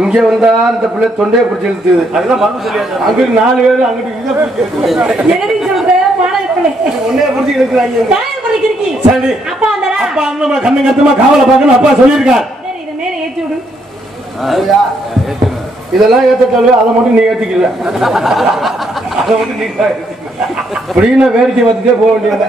இங்க வந்தா அந்த பிள்ளை தொண்டையை பிடிச்சி இழுத்துது அங்கிட்டு நாலு பேரு அங்கிட்டு சரி அப்பா வந்தாரா கண்ணு கத்துமா அப்பா சொல்லியிருக்கார் இதை மேல ஏத்தி இதெல்லாம் ஏத்த சொல்லு அதை மட்டும் நீ ஏத்துக்கல அதை ஏத்திக்கல. இப்படின்னு வேடிக்கை வந்துட்டே போக வேண்டியது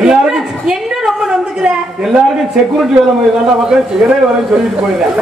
எல்லாருக்கும் என்ன ரொம்ப நொந்துக்குற எல்லாருக்கும் செக்யூரிட்டி வேலை மாதிரி மக்கள் இடை வரேன்னு சொல்லிட்டு போயிடுறேன்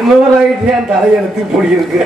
இன்னொரு ஆகிட்டு என் தலையெழுத்து இப்படி இருக்கு?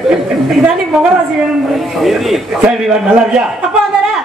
சரி நல்லா இருக்கியா?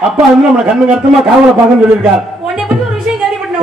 அப்பா வந்து நம்மளை கண்ணு கருத்துமா காவலை பார்க்கன்னு சொல்லியிருக்கார்.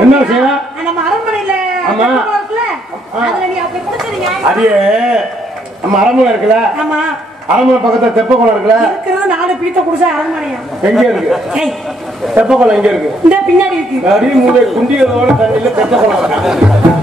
என்ன விஷயம்? நம்ம அரண்மனையில ஆமா. அதுல நீ அப்படி குடிச்சிருங்க அடியே நம்ம அரண்மனை இருக்குல்ல? ஆமா. அரண்மனை பக்கத்துல தெப்பக்குளம் இருக்குல்ல? இருக்கிறது நாலு பீத்த குடிச்சா அரண்மனையா? எங்க இருக்கு? ஏய். தெப்பக்குளம் எங்க இருக்கு? இந்த பின்னாடி இருக்கு. அடி மூளை குண்டிகளோட தண்ணியில தெப்பக்குளம் இருக்கு.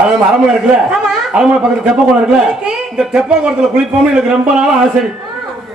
அது நம்ம அரண்மனை இருக்குல்ல. அரண்மனை பக்கத்துல தெப்பக்குளம் இருக்குல்ல? இருக்கு. இந்த தெப்பக்குளத்துல குளிப்போம்னு எனக்கு ரொம்ப நாளா ஆசை.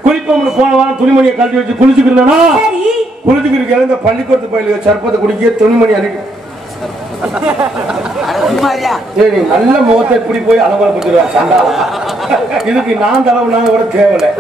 குளிப்போம்னு போன வாரம் துணிமணியை கழட்டி வச்சு குளிச்சுக்கிறேன்னா குளிச்சுக்கிட்டு இந்த பள்ளிக்கூடத்து பயிலுக்கு சர்ப்பத்தை குடிக்க துணிமணி அனுப்பி நல்ல முகத்தை இப்படி போய் அலவரப்பட்டுருவா சண்டா. இதுக்கு நான் தலைவனா கூட தேவையில்லை.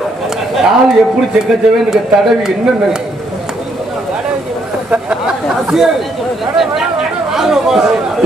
கால் எப்படி செக்கச்சவே எனக்கு தடவி என்ன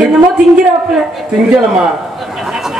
என்னமோ திங்கிறாப்புல. திங்கலமா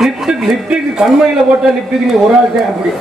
லிப்டுக்கு லிப்டுக்கு கண்மையில போட்டா லிப்டுக்கு நீ ஒரு ஆள் தான் அப்படி.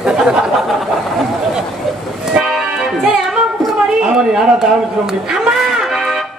ஆமா நீ யாரா ஆரம்பிச்சிட முடியும்? அம்மா.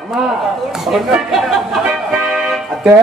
அம்மா. அத்தை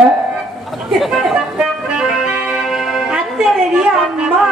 அத்தை ரெடி அம்மா.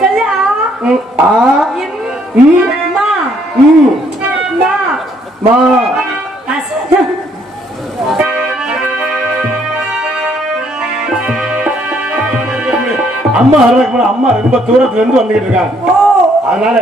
சொல்லு ஆ ம், அம்மா ம், மா. மா அஸ் அம்மா ரொம்ப தூரத்துல இருந்து வந்துகிட்டு இருக்காங்க. அதனால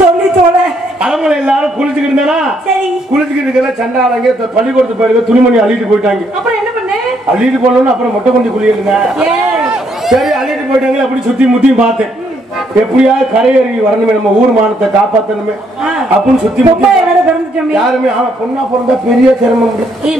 சொல்லி தொலை. அரண்மனை எல்லாரும் குளிச்சுக்கிட்டு இருந்தானா? சரி. குளிச்சுக்கிட்டு இருக்கல சண்டாளங்க இந்த பள்ளிக்கூடத்து போயிருக்க துணிமணி அள்ளிட்டு போயிட்டாங்க. அப்புறம் என்ன பண்ணு? அள்ளிட்டு போனோம்னு அப்புறம் மொட்டை கொஞ்சம் குளிக்கிட்டுங்க ஏ. சரி அள்ளிட்டு போயிட்டாங்க அப்படி சுத்தி முத்தியும் பார்த்தேன். எப்படியாவது கரையேறி வரணுமே நம்ம ஊர் மானத்தை காப்பாத்தணுமே. அப்படின்னு சுத்தி யாருமே ஆமா பொண்ணா பிறந்தா பெரிய சிரமம்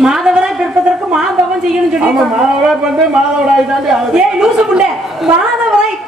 மாதவராய் பிறப்பதற்கு மாதவம் சொல்லி மாதவரா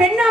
பெண்ணா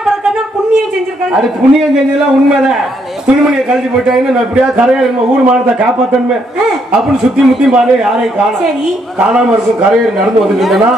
புண்ணியம் செஞ்சிருக்காங்க. அது புண்ணியம் செஞ்சதெல்லாம் உண்மைதான். துணிமணியை கழட்டி போயிட்டாங்கன்னு நான் எப்படியாவது கரையேறி நம்ம ஊர் மானத்தை காப்பாத்தணுமே. அப்படின்னு சுத்தி முத்தி பாரு யாரையும் காணும் காணாம இருக்கும் கரையேறி நடந்து இருந்தேன்னா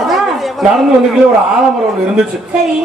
நடந்து வந்துட்டு ஒரு ஆலமரம் ஒண்ணு இருந்துச்சு. சரி.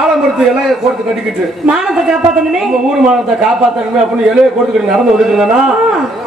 ஆலமரத்து இலையை கோர்த்து கட்டிக்கிட்டு மானத்தை காப்பாத்தணுமே. நம்ம ஊர் மானத்தை காப்பாத்தணுமே அப்படின்னு இலையை கோர்த்துக்கிட்டு நடந்து இருந்தேன்னா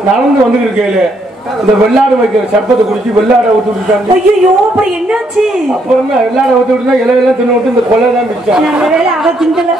நடந்து வந்துட்டு இருக்கையில இந்த வெள்ளாடு வைக்கிற சர்ப்பத்தை குடிச்சு வெள்ளாடை ஊத்து விட்டுட்டாங்க. ஐயோ அப்புறம் என்னாச்சு? அப்புறமே வெள்ளாடை ஊத்து விட்டுனா இலையெல்லாம் தின்னு விட்டு இந்த கொலை தான் திங்கல.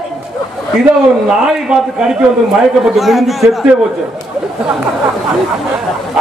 இதை ஒரு நாய் பார்த்து கடிக்க வந்து மயக்கப்பட்டு விழுந்து செத்தே போச்சு.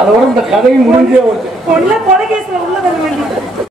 அதோட இந்த கதையும் முடிஞ்சே போச்சு. ஒன்னும் கொலை கேஸ்ல உள்ள வேண்டியது.